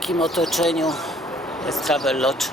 takim otoczeniu jest Travel Lodge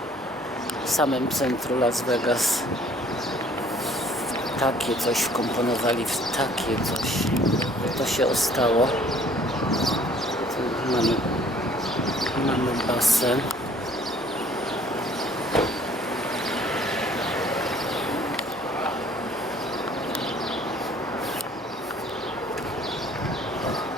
w samym centrum Las Vegas. Takie coś wkomponowali w takie coś. To się ostało. Tu mamy, mamy basen.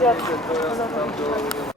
Gracias.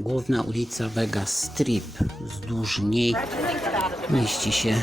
Główna ulica Vegas Strip. Wzdłuż niej mieści się,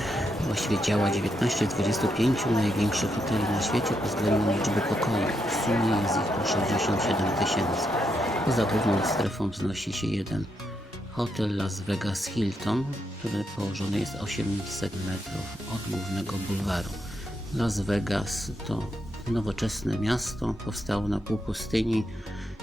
właściwie działa 19 z 25 największych hoteli na świecie pod względem liczby pokoi. W sumie jest ich tu 67 tysięcy. Poza główną strefą wznosi się jeden hotel Las Vegas Hilton, który położony jest 800 metrów od głównego bulwaru. Las Vegas to nowoczesne miasto, powstało na półpustyni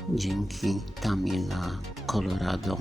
dzięki tamie na Colorado,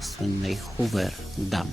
e, słynnej Hoover Dam.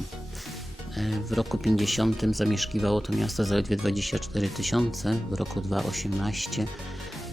E, W roku 50 zamieszkiwało to miasto zaledwie 24 tysiące, w roku 2018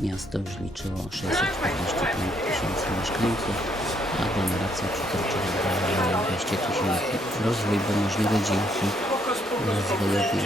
miasto już liczyło 645 tysięcy mieszkańców, a aglomeracja przekroczyła 200 tysięcy. Rozwój był możliwy dzięki rozwojowi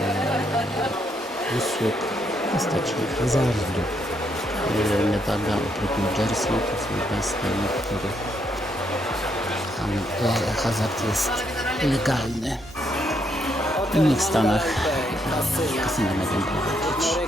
e, usług stecznych hazardu. Nevada oprócz New Jersey to są dwa stany, w których e, hazard jest legalny. W innych stanach e, kasyna mogą prowadzić.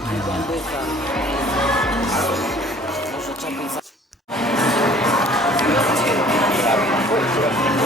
Nie.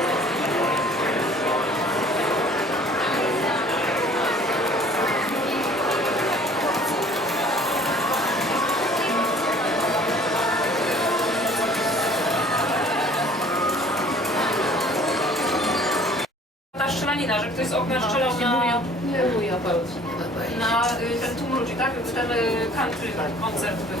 Strzelanina, że ktoś z okna strzelał na, Nie mój aparat się nie nadaje. na y, ten tłum ludzi, tak? Ten y, country koncert był,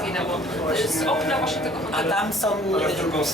zginęło. Y, Z okna właśnie tego A hotelu. tam są,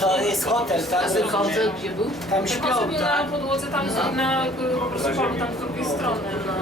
to jest hotel, tak? A ten koncert gdzie był? Tam Tylko śpią, sobie na tak? podłodze tam z- na y, po prostu polu tam z drugiej strony, no.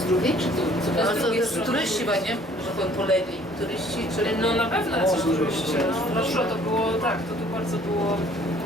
Z drugiej czy tu? z Ale to drugiej jest strony. turyści chyba, nie? Że powiem polegli. Turyści czy... No na pewno coś oczywiście. No, no to było tak, to tu bardzo było.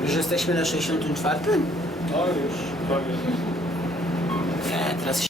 Że jesteśmy na 64? No już prawie. Nie, teraz się...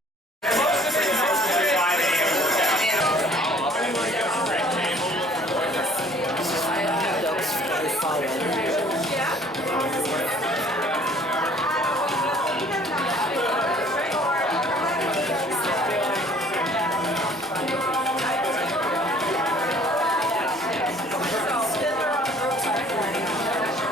Z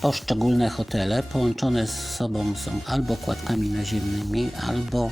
Poszczególne hotele połączone z sobą są albo kładkami naziemnymi, albo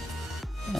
e,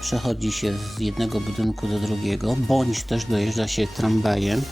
przechodzi się z jednego budynku do drugiego, bądź też dojeżdża się tramwajem.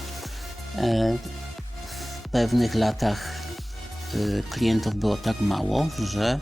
E, w pewnych latach e, klientów było tak mało, że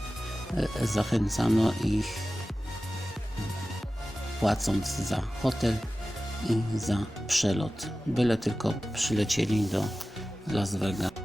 zachęcano ich płacąc za hotel i za przelot. Byle tylko przylecieli do Las Vegas.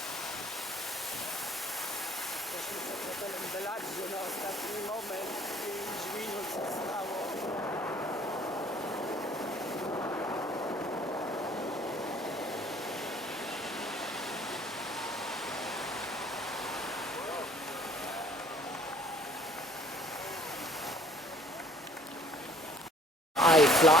rifla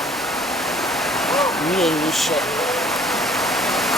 mieliše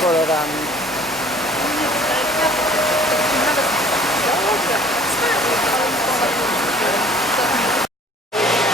kolorami.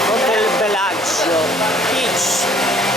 Hotel Bellagio, Beach.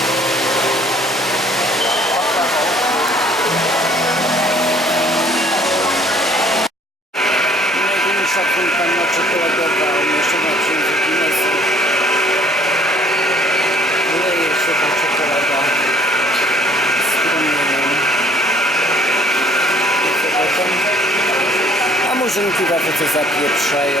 Murzynki bardzo co zapieprzają,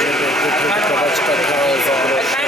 żeby wyprodukować kakao za grosze.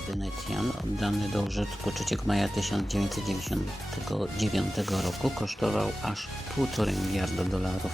Venetian, oddany do użytku 3 maja 1999 roku, kosztował aż 1,5 miliarda dolarów.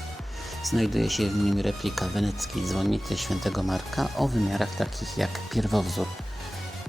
Znajduje się w nim replika weneckiej dzwonnicy świętego Marka o wymiarach takich jak pierwowzór.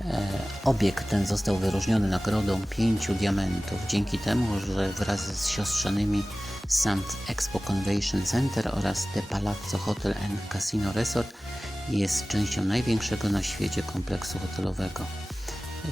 E, obiekt ten został wyróżniony nagrodą pięciu diamentów, dzięki temu, że wraz z siostrzanymi St. Expo Convention Center oraz The Palazzo Hotel and Casino Resort jest częścią największego na świecie kompleksu hotelowego,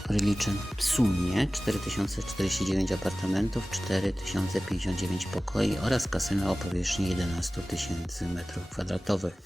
który liczy w sumie 4049 apartamentów, 4059 pokoi oraz kasyno o powierzchni 11 tysięcy metrów kwadratowych.